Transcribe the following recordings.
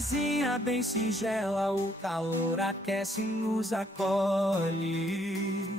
casinha bem singela, o calor aquece e nos acolhe.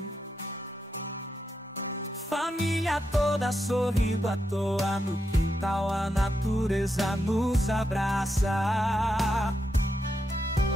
Família toda sorrindo à toa no quintal, a natureza nos abraça.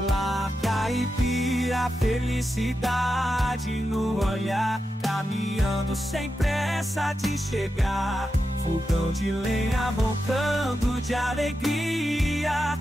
Lá caipira, felicidade no olhar, caminhando sem pressa de chegar. Fogão de lenha roncando de alegria,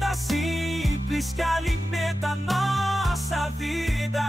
comida simples que alimenta nossa vida.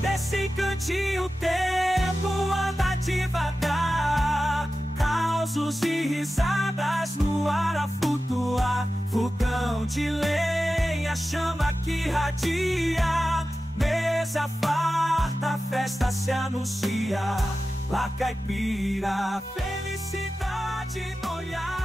Desse cantinho tempo anda devagar, causos e risadas no ar a flutuar. Fogão de lenha, chama que radia, mesa farta, festa se anuncia. Lá caipira, felicidade no olhar.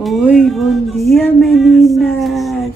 Oi, bom dia meninas!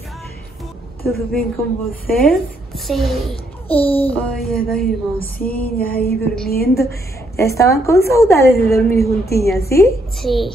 Tudo bem com vocês? Sim. Oi, dos irmãozinhos aí dormindo. Já estavam com saudades de dormir juntinhas, ¿sí? sim.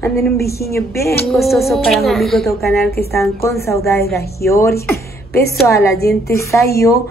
Manden un beijinho bem gostoso para los amigos do canal que estavam com saudades da Georgia. Pessoal, a gente saiu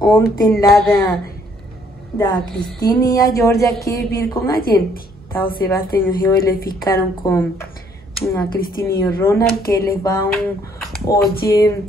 ontem lá da, da Cristina e a Georgia quer vir com a gente. Tá, o Sebastião e o Geo, eles ficaram com a Cristina e o Ronald, que eles vão hoje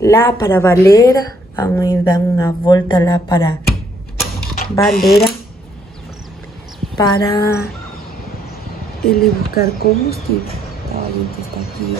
lá para Valera. Vão ir dar uma volta lá para Valera para ele buscar combustível. Tá, a gente está aqui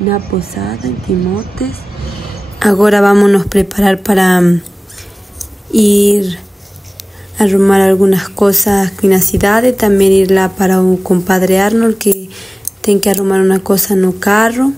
na posada em Timotes. Agora vamos nos preparar para hum, ir a arrumar algunas cosas aqui na cidade. Também ir lá para o compadre Arnold que tem que arrumar uma coisa no carro.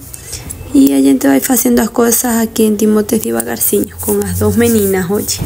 E a gente vai fazendo as coisas aqui em Timotes devagarzinho, com as duas meninas hoje.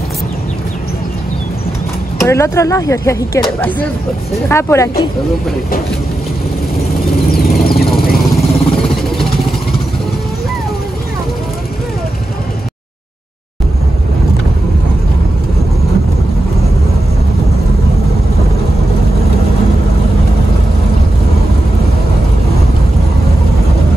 Por el otro lado, Georgia, si quiere pasar. Ah, por aquí.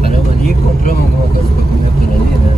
Paramos ali e compramos alguma coisa para comer por ali, né?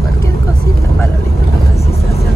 Cualquier cosita para ahorita para la sensación.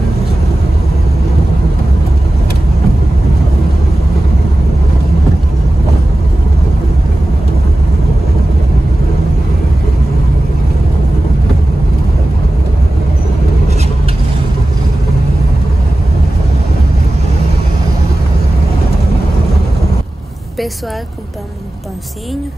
Pessoal, compramos um pãozinho,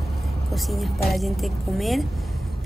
cozinhas para a gente comer.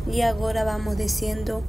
E agora vamos descendo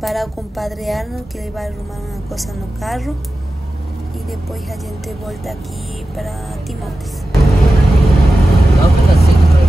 para o compadre Arnold, que ele vai arrumar uma coisa no carro. E depois a gente volta aqui para Timotes. Dá um pedacinho pra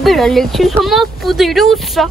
Spiller liksom som oppå de rosa.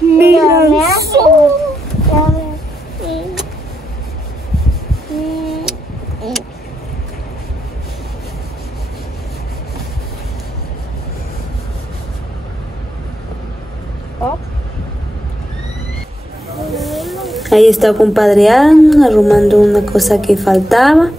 Melanson. Ahí está compadre Arnold arrumando uma coisa que faltava.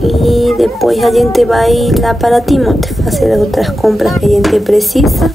E depois a gente vai lá para Timote fazer as outras compras que a gente precisa.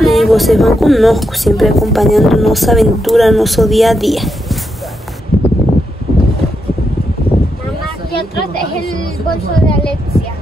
E vocês vão conosco, sempre acompanhando nossa aventura, nosso dia a dia. Mamá, aquí atrás es el bolso de Alexia.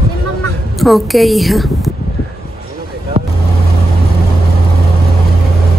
Sí, mamá. Ok, hija.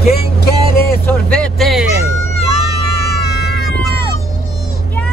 Quem quer sorvete? Ya,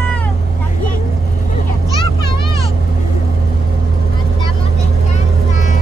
también. Ya, también. Andamos descansar.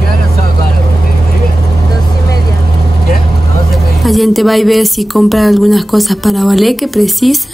Que horas são agora? Meio-dia? Doce e media. Quê? Onze e meia. A gente va a ver si compra algunas cosas para Vale que precisa.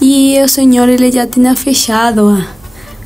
Y el señor ele ya tiene fechado a,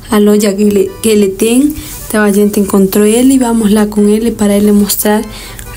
a loja que ele, que ele tem. Então gente encontrou ele e vamos lá com ele para ele mostrar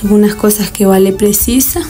algunas cosas que Vale precisa.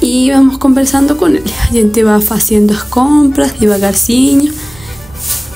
E vamos conversando com ele. A gente vai fazendo as compras devagarzinho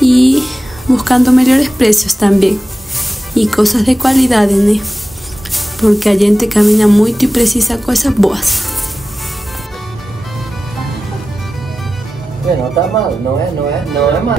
e buscando melhores preços também. E coisas de qualidade, né? Porque a gente caminha muito e precisa coisas boas. Não tá mal, não é, não é, não é mal.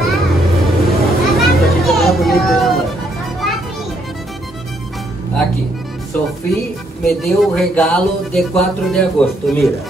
Aqui Sophie me deu o regalo de 4 de agosto, mira.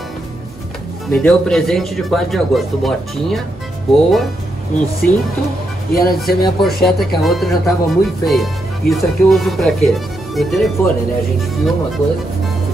Me deu o presente de 4 de agosto, botinha, boa, um cinto e ela disse a minha pocheta que a outra já estava muito feia. Isso aqui eu uso pra quê? O telefone, né? A gente uma coisa,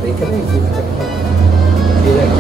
bem que aqui.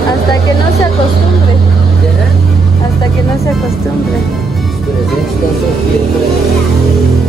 Hasta que no se acostumbre. É, Hasta que no se acostumbre. os presentes da Sofia pra mim.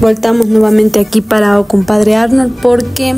Voltamos nuevamente aquí para o compadre Arnold porque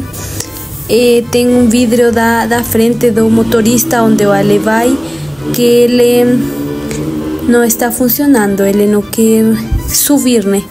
eh, tengo un vidrio da, da frente do motorista onde o Ale vai que ele não está funcionando, ele não quer subir, né?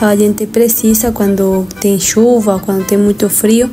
A gente precisa quando tem chuva, quando tem muito frio,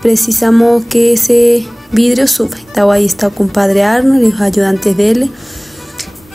precisamos que esse vidrio suba. Então aí está o compadre Arnold e os ajudantes dele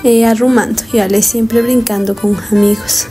eh, arrumando e Ale sempre brincando com os amigos.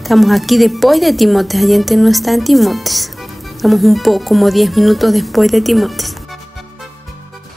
Estamos aquí después de Timotes, a gente no está en Timotes. Estamos un poco, como 10 minutos después de Timotes.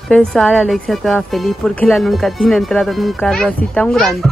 Pesar, Alexia estaba feliz porque la nunca tiene entrado en un carro así tan grande.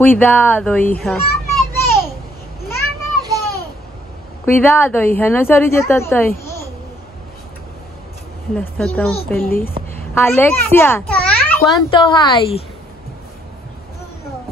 Cuidado, hija. Cuidado, hija, no se orilla tanto ahí. Ella está tan feliz. Alexia, ¿cuántos hay? Uno,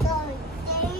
dos, tres,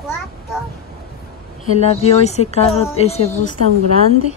cuatro, Ela viu esse carro, esse bus tão grande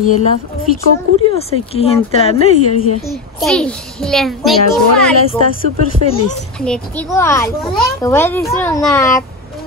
y e ela ficou curiosa e quis entrar, né, Georgia? Sí, les digo agora ela algo. está super feliz. Les digo algo. Te voy a decir una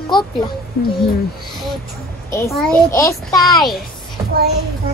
copla. Este, esta es.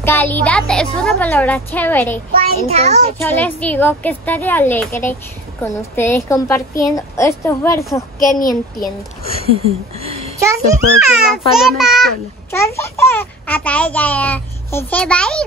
Calidad es una palabra chévere. Entonces yo les digo que estaré alegre con ustedes compartiendo estos versos que ni entiendo. Yo Isso Yo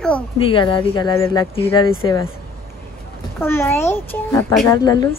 algo Dígala, dígala, a ver, la actividad de Sebas. como ella Apagar la luz.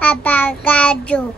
apagado.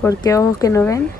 Porque ojos que no ven.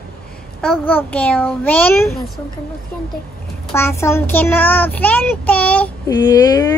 Ojo que lo ven, Razón que no siente. corazón que no siente.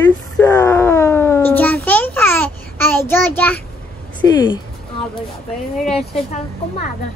Eso. Y yo sé, a, a yo ya. Sí. A ver, a ver, esta es la comada.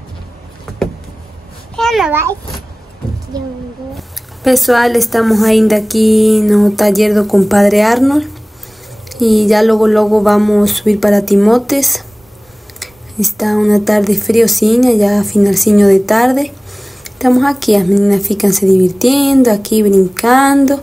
¿Qué no va? Pessoal, estamos ainda aqui no taller do compadre Arnold e já logo logo vamos subir para Timotes. Está uma tarde friozinha, já finalzinho de tarde. Estamos aqui, as meninas ficam se divirtiendo, aqui brincando,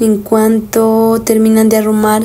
enquanto terminam de arrumar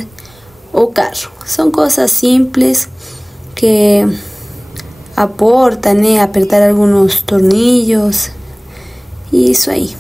o carro. São coisas simples que aportam, né? Apertar alguns tornillos e isso aí.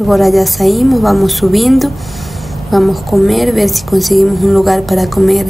Agora ya saímos, vamos subindo, vamos comer, ver si conseguimos un lugar para comer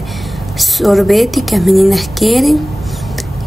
sorvete que las meninas quieren.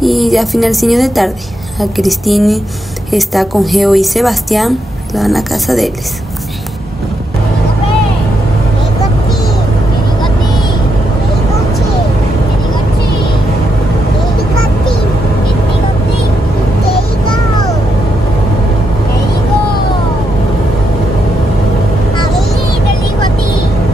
Y ya finalcinho de tarde, a Cristine está con Geo y Sebastián, la van a casa de ellos.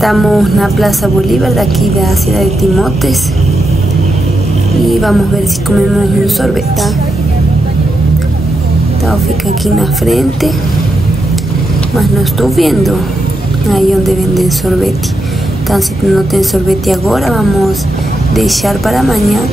Estamos en la Plaza Bolívar de aquí de la ciudad de Timotes y vamos a ver si comemos un sorbete. Todo fica aquí en la frente, mas no estoy viendo ahí donde venden sorvete. Entonces si no tienen sorvete ahora, vamos a dejar para mañana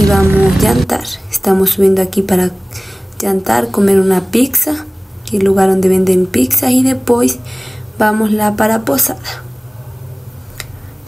y vamos a jantar. Estamos subiendo aquí para jantar, comer una pizza, el lugar donde venden pizzas y después vamos lá para posada.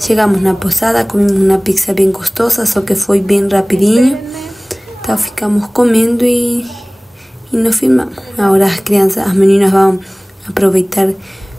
Chegamos na posada, comimos uma pizza bem gostosa, só que foi bem rapidinho. Então ficamos comendo e, e nos filmamos. Agora as crianças, as meninas vão aproveitar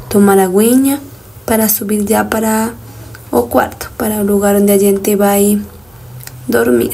tomar aguinha para subir já para o quarto, para o lugar onde a gente vai dormir.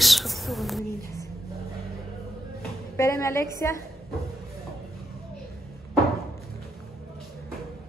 Espérame, Alexia.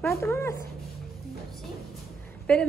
¿Vas a tomar más?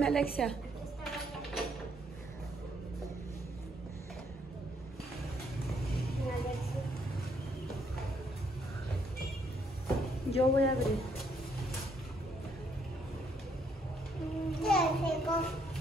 Alexia. Yo voy a abrir.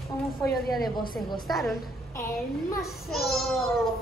¿Cómo fue el día de vos? ¿Se gustaron? Hermoso.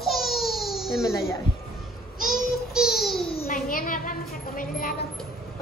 Denme la llave. Mañana vamos a comer helado.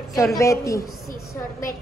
comimos- Sí, sorbeti.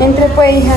Entre pues, hija.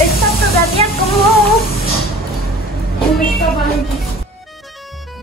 Está todavía como...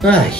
Ai,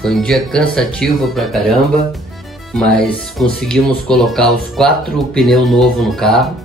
foi um dia cansativo pra caramba, mas conseguimos colocar os quatro pneus novos no carro.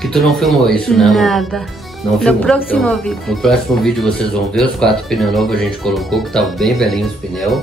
Que tu não filmou isso, né? Nada. Não No filmou. próximo Então, vídeo. No próximo vídeo vocês vão ver os quatro pneus novos a gente colocou, que estavam bem velhinhos os pneus.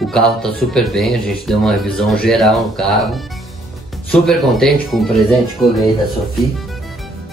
O carro tá super bem, a gente deu uma revisão geral no carro. Super contente com o presente que eu ganhei da Sofia.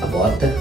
A bota.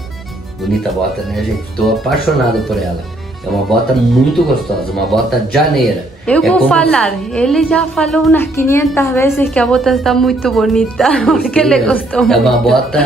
Bonita bota, né, gente? Tô apaixonado por ela. É uma bota muito gostosa, uma bota janeira. Eu é vou falar, ele já falou umas 500 vezes que a bota está muito bonita, porque ele gostou É muito. uma bota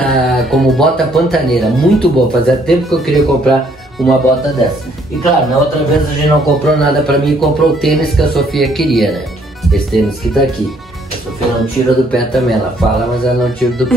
como bota pantaneira, muito boa. Fazia tempo que eu queria comprar uma bota dessa. E claro, na outra vez a gente não comprou nada pra mim, comprou o tênis que a Sofia queria, né? Esse tênis que tá aqui. A Sofia não tira do pé também, ela fala, mas ela não tira do pé.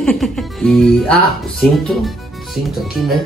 e ah, o cinto, cinto aqui, né?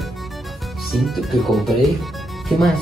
Cinto que eu comprei. Que mais?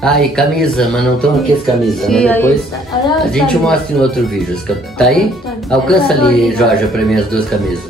Ah, e camisa, mas não estão aqui as camisas, Sim, né? Depois. Olha, a gente tá mostra em outro vídeo. Tá aí? Tá. Alcança ali, Jorge, pra mim as duas camisas.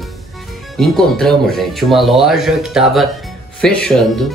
Encontramos, gente, uma loja que estava fechando,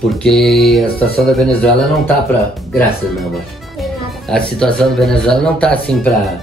porque a situação da Venezuela não tá pra. Graças, meu amor. A situação da Venezuela não tá assim pra,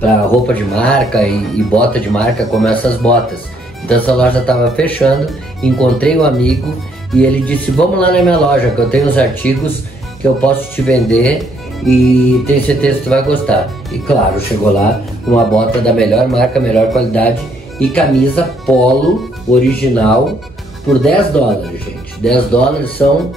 pra roupa de marca e, e bota de marca como essas botas. Então essa loja estava fechando, encontrei um amigo e ele disse, vamos lá na minha loja que eu tenho uns artigos que eu posso te vender e tenho certeza que tu vai gostar. E claro, chegou lá com uma bota da melhor marca, melhor qualidade e camisa polo original por 10 dólares, gente. 10 dólares são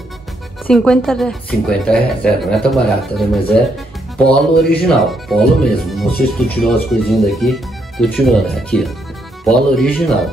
50 reais. 50 reais, é, não é tão barata, né? Mas é polo original, polo mesmo. Não sei se tu tirou as coisinhas daqui, tu tirou, né? Aqui, ó. Polo original.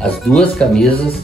As duas camisas,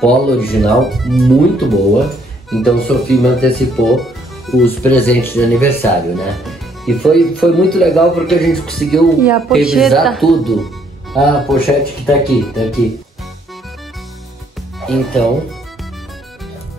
polo original, muito boa. Então Sofia me antecipou os presentes de aniversário, né? E foi, foi muito legal porque a gente conseguiu a revisar tudo. Ah, a pochete que tá aqui, tá aqui. Então,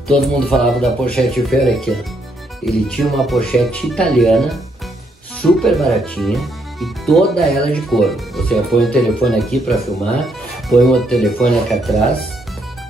Todo mundo falava da pochete Fiore aqui, ó. Ele tinha uma pochete italiana, super baratinha e toda ela de couro. Você põe o telefone aqui para filmar, põe o outro telefone aqui atrás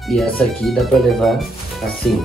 e essa aqui dá para levar assim.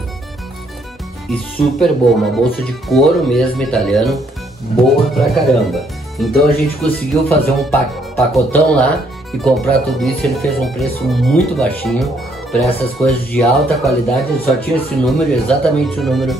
E super boa, uma bolsa de couro mesmo italiano, boa pra caramba. Então a gente conseguiu fazer um pa- pacotão lá e comprar tudo isso. Ele fez um preço muito baixinho para essas coisas de alta qualidade. Ele só tinha esse número, exatamente o número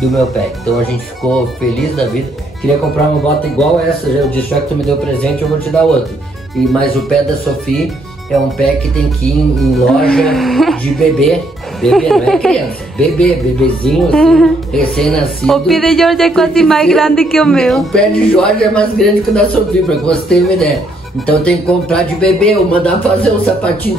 do meu pé. Então a gente ficou feliz da vida. Queria comprar uma bota igual essa. Eu disse, já que tu me deu presente, eu vou te dar outro. E mas o pé da Sofia é um pé que tem que ir em, loja de bebê. Bebê, não é criança. Bebê, bebezinho, assim, recém-nascido. O pé de Jorge é quase mais grande que o meu. O pé de Jorge é mais grande que o da Sofia, pra que você tenha uma ideia. Então tem que comprar de bebê ou mandar fazer um sapatinho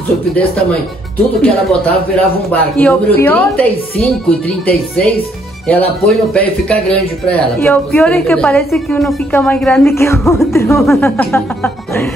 de Sofia desse tamanho. Tudo que ela botava virava um barco. E o número pior- 35 e 36, ela põe no pé e fica grande pra ela. E o você pior é que parece que um fica mais grande que o outro. Então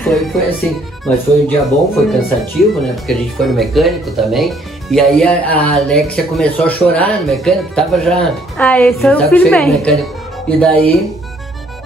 foi, foi assim, mas foi um dia bom, Hum. foi cansativo, né? Porque a gente foi no mecânico também. E aí a, a Alexia começou a chorar no mecânico, tava já Ah, isso eu do filmei. mecânico. E daí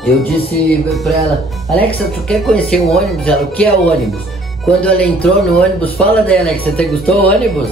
eu disse pra ela, Alexa, tu quer conhecer o ônibus? Ela, o que é o ônibus? Quando ela entrou no ônibus, fala daí, Alexa, te gostou o ônibus?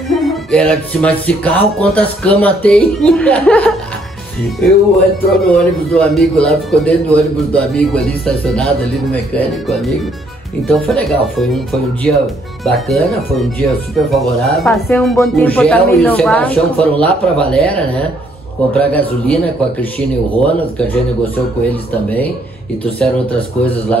Ela disse, mas esse carro quantas camas tem? Eu entrou no ônibus do amigo lá, ficou dentro do ônibus do amigo ali, estacionado ali no mecânico, amigo. Então foi legal, foi um, foi um dia bacana, foi um dia super favorável. Passei um bom O tempo Gel também e o no Sebastião banco. foram lá pra Valera, né? Comprar gasolina com a Cristina e o Ronald, que a gente negociou com eles também. E trouxeram outras coisas lá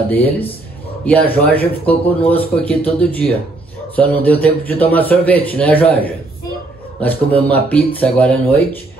deles. E a Jorge ficou conosco aqui todo dia. Só não deu tempo de tomar sorvete, né, Jorge? Sim. Nós comemos uma pizza agora à noite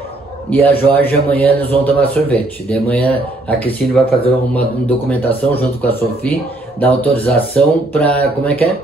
e a Jorge amanhã eles vão tomar sorvete. De manhã a Cristina vai fazer uma, uma documentação junto com a Sofia, da autorização para como é que é?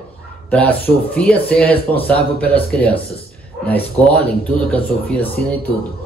Para a Sofia ser responsável pelas crianças na escola, em tudo que a Sofia assina e tudo.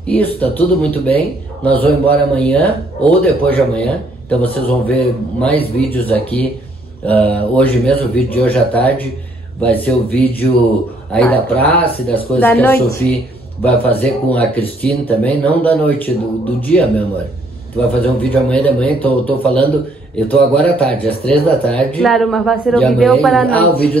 Isso, tá tudo muito bem. Nós vamos embora amanhã ou depois de amanhã. Então vocês vão ver mais vídeos aqui. ah, hoje mesmo, vídeo de hoje à tarde, vai ser o vídeo aí da praça e das coisas Da que noite. a Sofia vai fazer com a Cristina também, não da noite, do, do dia, meu amor. Tu vai fazer um vídeo amanhã de manhã, tô, tô falando, eu tô agora à tarde, às três da tarde. Claro, mas vai ser o de vídeo para a Ah, o noite. vídeo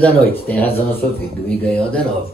da noite, tem razão a Sofia, me ganhou de novo.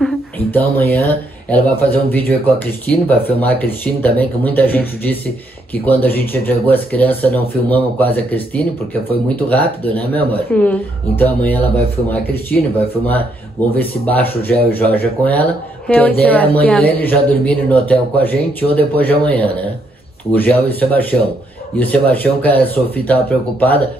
Então amanhã ela vai fazer um vídeo aí com a Cristina, vai filmar a Cristina também, que muita gente disse que quando a gente entregou as crianças não filmamos quase a Cristina, porque foi muito rápido, né, meu amor? Sim. Então amanhã ela vai filmar a Cristina, vai filmar, vamos ver se baixa o Gel e o Jorge com ela. Porque Eu a ideia é amanhã eles já dormirem no hotel com a gente ou depois de amanhã, né? O Gel e o Sebastião. E o Sebastião, que a Sofia estava preocupada,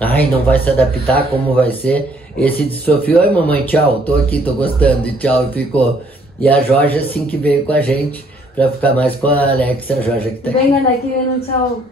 ai, não vai se adaptar, como vai ser? Esse de Sofia, oi mamãe, tchau, tô aqui, tô gostando, e tchau, e ficou e a Jorge assim que veio com a gente para ficar mais com a Alex e a Jorge que tá aqui. Venha daqui e um tchau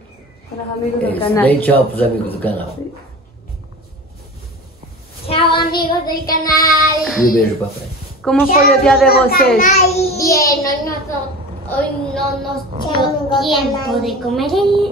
para os amigos do é canal. Bem tchau para os amigos do canal. Tchau, amigos do canal. E um beijo, papai. Como tchau, foi o dia de vocês? Bien, hoje não nos deu tempo de comer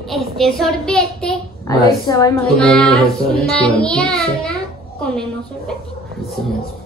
este sorvete, mas va a imaginar. Mañana comemos sorvete.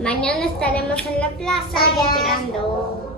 Mañana estaremos en la plaza esperando.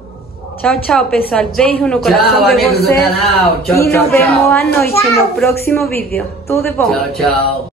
Chao, chao, pessoal. Beijo no coração Tchau, de amigos do vocês. canal. Tchau, e tchau, nos vemos à noite no próximo vídeo. Tudo de bom. Tchau, tchau.